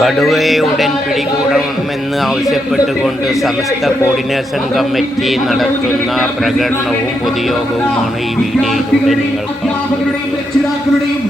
കടുവയെ ഉടൻ പിടികൂടണമെന്ന് ആവശ്യപ്പെട്ടുകൊണ്ട് സമസ്ത കോർഡിനേഷൻ കമ്മിറ്റി നടത്തുന്ന പ്രകടനവും പൊതുയോഗവുമാണ് ഈ വീഡിയോയിലൂടെ നിങ്ങൾ കാണുന്നത്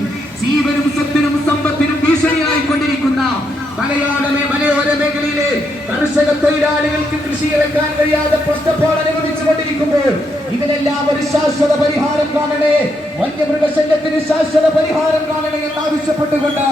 കർഷക തൊഴിലാളികൾക്ക് കൃഷി ഇറക്കാൻ കഴിയാതെ പ്രശ്നപ്പോൾ അനുഭവിച്ചുകൊണ്ടിരിക്കുമ്പോൾ ഇതിനെല്ലാം ഒരു ശാശ്വത പരിഹാരം കാണണേ. വന്യമൃഗശല്യത്തിന് ശാശ്വത പരിഹാരം കാണണേ എന്ന് ആവശ്യപ്പെട്ടുകൊണ്ട്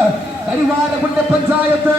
കരുവാരകുണ്ട പഞ്ചായത്ത്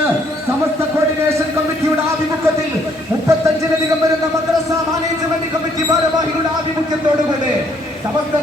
സമസ്ത കോർഡിനേഷൻ കമ്മിറ്റിയുടെ ആഭിമുഖ്യത്തിൽ മുപ്പത്തഞ്ചിലധികം വരുന്ന മദ്രസ മാനേജ്മെന്റ് കമ്മിറ്റി ഭാരവാഹികളുടെ ആഭിമുഖ്യത്തോടുകൂടി സമസ്ത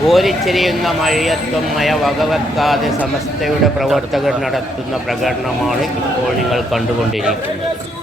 കോ- മഴയത്തും മഴയത്വം മഴ വകവെക്കാതെ സമസ്തയുടെ പ്രവർത്തകർ നടത്തുന്ന പ്രകടനമാണ് ഇപ്പോൾ നിങ്ങൾ കണ്ടുകൊണ്ടിരിക്കുന്നത്.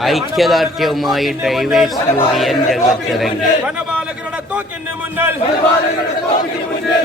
ഐക്യദാർഢ്യവുമായി ഡ്രൈവേഴ്സ് യൂണിയൻ രംഗത്തിറങ്ങി. വനപാലകരുടെ തോക്കിന് മുന്നിൽ.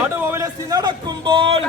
നടുവ വിലസി നടക്കുമ്പോൾ.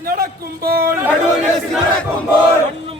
നടക്കുമ്പോൾ. നടക്കുമ്പോൾ.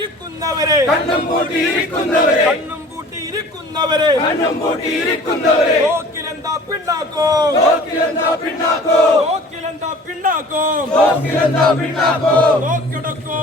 പൂട്ടിയിരിക്കുന്നവരെ കണ്ണും പൂട്ടിയിരിക്കുന്നവരെ കണ്ണും പൂട്ടിയിരിക്കുന്നവരെ കണ്ണും പൂട്ടിയിരിക്കുന്നവരെ തോക്കിലെന്താ പിണ്ണാക്കോ തോക്കിലെന്താ പിണ്ണാക്കോ തോക്കിലെന്താ പിണ്ണാക്കോ തോക്കിലെന്താ പിണ്ണാക്കോ തോക്കിടക്കോ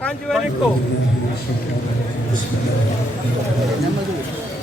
കാഞ്ചി വരക്കോ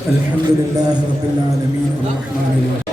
الحمد لله رب العالمين الرحمن الرحيم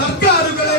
സർക്കാരുകളെ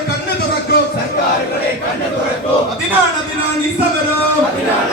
കണ്ണു തുറക്കും. അതിനാണ് അതിനാണ് ഈ സമരം. അതിനാണ്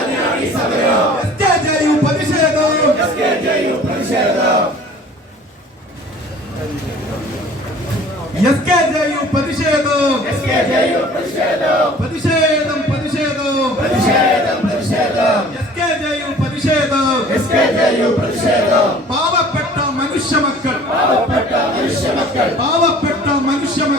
പ്രതിഷേധം. SKJU പ്രതിഷേധം. പ്രതിഷേധം. പ്രതിഷേധം. SKJU പ്രതിഷേധം. പാവപ്പെട്ട മനുഷ്യ മക്കൾ പാവപ്പെട്ട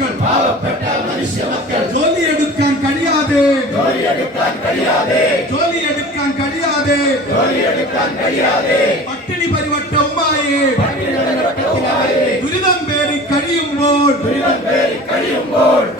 மக்கள் பாவப்பட்ட மனுஷ மக்கள். ஜோலி எடுக்கான் கழியாதே ஜோலி எடுக்கான் கழியாதே ஜோலி எடுக்கான் கழியாதே ஜோலி எடுக்கான் கழியாதே பட்டினி பரிவட்டவுமாயே பட்டினி பரிவட்டவுமாயே துரிதம் பேரி கழியும்போல் துரிதம் பேரி கழியும்போல்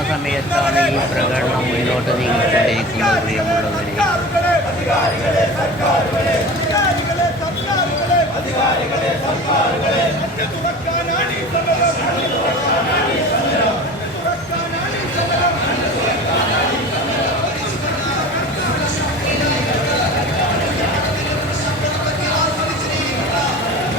നടന്ന സമയത്താണ് ഈ പ്രകടനം മുന്നോട്ട് നീങ്ങിക്കൊണ്ടിരിക്കുന്നത് പ്രിയമുള്ളവരെ അവരും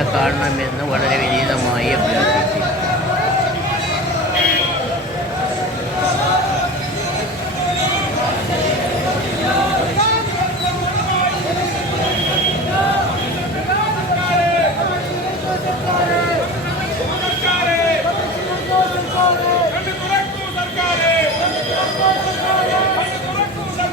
കാണണമെന്ന് വളരെ വിനീതമായി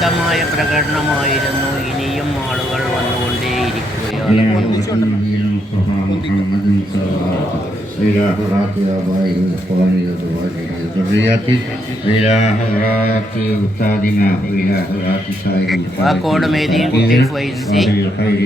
ശക്തമായ പ്രകടനമായിരുന്നു. ഇനിയും ആളുകൾ വന്നുകൊണ്ടേയിരിക്കുകയാണ്.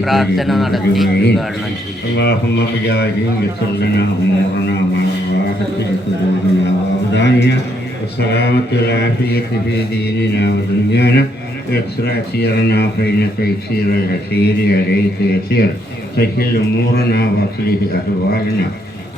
പ്രാർത്ഥന നടത്തി ഉദ്ഘാടനം ചെയ്തു والسلامة والعافية في ديننا ودنيانا. يسر عسيرنا فإن تيسير العسير عليك يسير. سهل أمورنا وأصلح أحوالنا.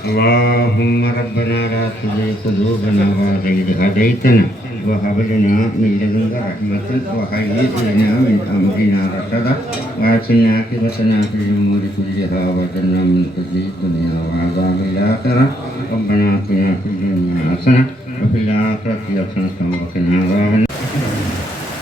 اللهم ربنا لا تزغ قلوبنا بعد إذ هديتنا. وهب لنا من لدنك رحمة وهيئ لنا من أمرنا رشدا. وأحسن عاقبتنا في الأمور كلها وجنا من خزي الدنيا وعذاب الآخرة. ربنا آتنا في الدنيا حسنة എല്ലാവർക്കും സംഭവിക്കുന്ന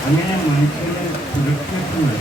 അങ്ങനെ മനുഷ്യനെ സുരക്ഷിതമായി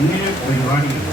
ഇങ്ങനെ പരിപാടികൾ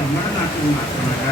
നമ്മുടെ നാട്ടിൽ മാത്രമല്ല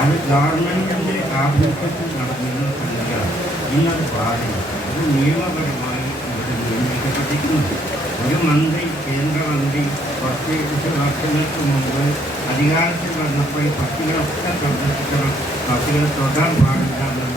അത് ഗവൺമെന്റിന്റെ ആഭിമുഖ്യത്തിൽ നടക്കുന്ന സംഗതികളാണ് ഇന്നത് പാടില്ല അത് നിയമപരമായി ഇവിടെ നിയമിക്കപ്പെട്ടിരിക്കുന്നത് ഒരു മന്ത്രി കേന്ദ്രമന്ത്രി പ്രത്യേകിച്ച് വർഷങ്ങൾക്ക് മുമ്പ് അധികാരത്തിൽ വന്നപ്പോൾ പട്ടികളൊക്കെ സംരക്ഷിക്കണം. പട്ടികളെ തൊടാൻ പാടില്ല എന്നുള്ള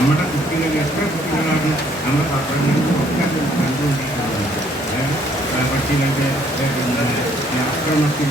നമ്മുടെ കുട്ടികൾ എത്ര കുട്ടികളാണ് നമ്മുടെ പത്രങ്ങളിലും ഒക്കെ കണ്ടുകൊണ്ടിരിക്കുന്നത് പട്ടികളുടെ അക്രമത്തിൽ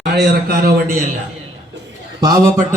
താഴെ ഇറക്കാനോ വേണ്ടിയല്ല. പാവപ്പെട്ട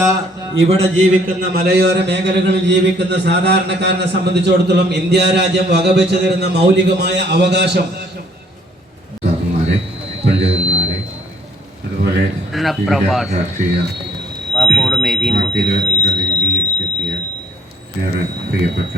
ഇവിടെ ജീവിക്കുന്ന മലയോര മേഖലകളിൽ ജീവിക്കുന്ന സാധാരണക്കാരനെ സംബന്ധിച്ചിടത്തോളം ഇന്ത്യ രാജ്യം വകവെച്ചു തരുന്ന മൗലികമായ അവകാശം. പണ്ഡിതന്മാരെ അതുപോലെ. രാഷ്ട്രീയ വാക്കോട് മേദീൻ കുട്ടി പാർട്ടികൾ ഫൈസി പ്രതിനിധീകരിച്ചെത്തിയ ഏറെ പ്രിയപ്പെട്ട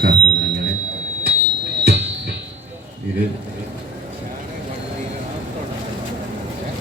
സഹോദരങ്ങളെ ഇത്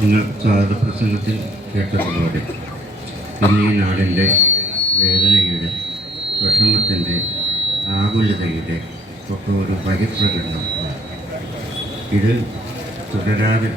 നിങ്ങൾ സ്വാഗത പ്രസംഗത്തിൽ കേട്ടതുപോലെ ഇന്ന് ഈ നാടിന്റെ വേദനയുടെ വിഷമത്തിന്റെ ആകുലതയുടെ ഒക്കെ ഒരു പരിപ്രകടനം. ഇത് തുടരാതെ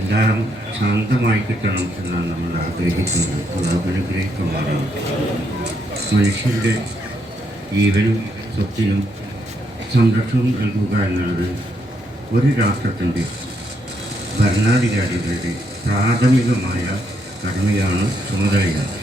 എല്ലാം ശാന്തമായി കിട്ടണം എന്നാണ് നമ്മൾ ആഗ്രഹിക്കുന്നത്. അത് അനുഗ്രഹിക്കുമാറാണ്. മനുഷ്യരുടെ ജീവനും സ്വത്തിനും സംരക്ഷണം നൽകുക എന്നുള്ളത് ഒരു രാഷ്ട്രത്തിന്റെ ഭരണാധികാരികളുടെ പ്രാഥമികമായ കടമയാണ് ചുമതലയാണ്.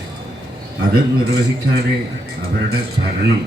അത് നിർവഹിച്ചാലേ അവരുടെ ഭരണം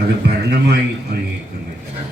അത് ഭരണമായി അംഗീകരിക്കാൻ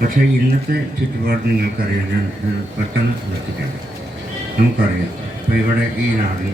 പക്ഷേ ഇന്നത്തെ ചുറ്റുപാട് നിങ്ങൾക്കറിയാം ഞാൻ പെട്ടെന്ന് ശ്രദ്ധിക്കണം നമുക്കറിയാം ഇപ്പോൾ ഇവിടെ ഈ നാടിൽ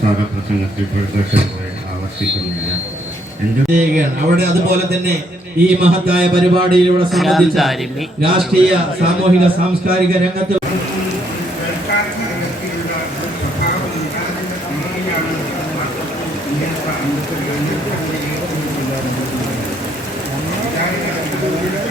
സാധാ പ്രസംഗത്തിൽ പ്രദർശനം അവിടെ അതുപോലെ തന്നെ ഈ മഹത്തായ പരിപാടിയിലൂടെ സംബന്ധിച്ച രാഷ്ട്രീയ സാമൂഹിക സാംസ്കാരിക രംഗത്ത് Thank വ്യക്തിയുടെ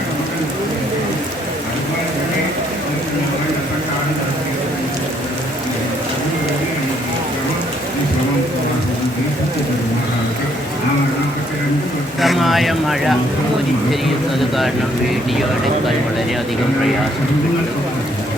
കാരണം വീഡിയോ എടുക്കാൻ വളരെയധികം പ്രയാസപ്പെട്ടു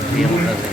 പ്രിയമുള്ളത്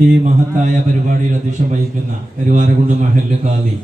ഈ മഹത്തായ പരിപാടിയിൽ അധ്യക്ഷം വഹിക്കുന്ന കരുവാരകുണ്ട് മഹല്ല് കാദി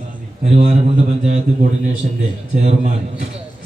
കരുവാരകുണ്ട് പഞ്ചായത്ത് കോർഡിനേഷന്റെ ചെയർമാൻ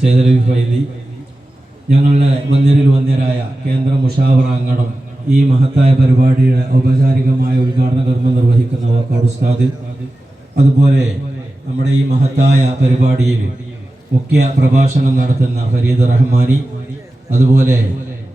സേതലവി ഫൈലി ഞങ്ങളുടെ വന്നിരിൽ വന്നിരായ കേന്ദ്ര മുഷാവറാങ്കണം ഈ മഹത്തായ പരിപാടിയുടെ ഔപചാരികമായ ഉദ്ഘാടന കർമ്മം നിർവഹിക്കുന്ന വാക്കാട് ഉസ്താദ് അതുപോലെ നമ്മുടെ ഈ മഹത്തായ പരിപാടിയിൽ മുഖ്യ പ്രഭാഷണം നടത്തുന്ന ഫരീദ് റഹ്മാനി അതുപോലെ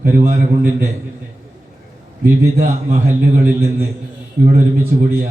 കരുവാരകുണ്ടിന്റെ വിവിധ മഹല്ലുകളിൽ നിന്ന് ഇവിടെ ഒരുമിച്ച് കൂടിയ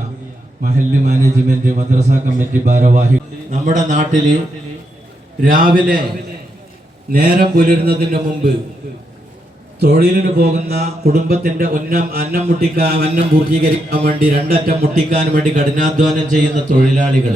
മഹല്ല് മാനേജ്മെന്റ് മദ്രസ കമ്മിറ്റി ഭാരവാഹി നമ്മുടെ നാട്ടിൽ രാവിലെ നേരം പുലരുന്നതിന് മുമ്പ് തൊഴിലിന് പോകുന്ന കുടുംബത്തിന്റെ ഉന്നം അന്നം മുട്ടിക്കാൻ അന്നം പൂർത്തീകരിക്കാൻ വേണ്ടി രണ്ടറ്റം മുട്ടിക്കാൻ വേണ്ടി കഠിനാധ്വാനം ചെയ്യുന്ന തൊഴിലാളികൾ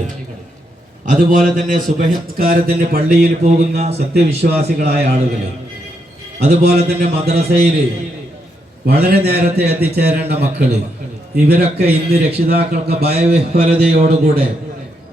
അതുപോലെ തന്നെ സുബഹസ്കാരത്തിന് പള്ളിയിൽ പോകുന്ന സത്യവിശ്വാസികളായ ആളുകൾ അതുപോലെ തന്നെ മദ്രസയിൽ വളരെ നേരത്തെ എത്തിച്ചേരേണ്ട മക്കൾ. ഇവരൊക്കെ ഇന്ന് രക്ഷിതാക്കൾക്ക് ഭയവിഹ്വലതയോടുകൂടെ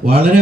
വളരെ